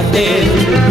Martel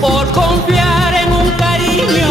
Por confiar en un cariño,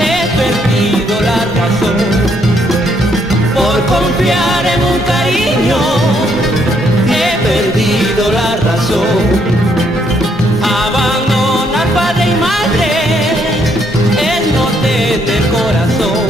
he perdido la razón. Por confiar en un cariño pasó. Abandonar padre y madre, el norte del corazón.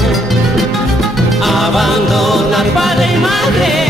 Abandonar padre y madre.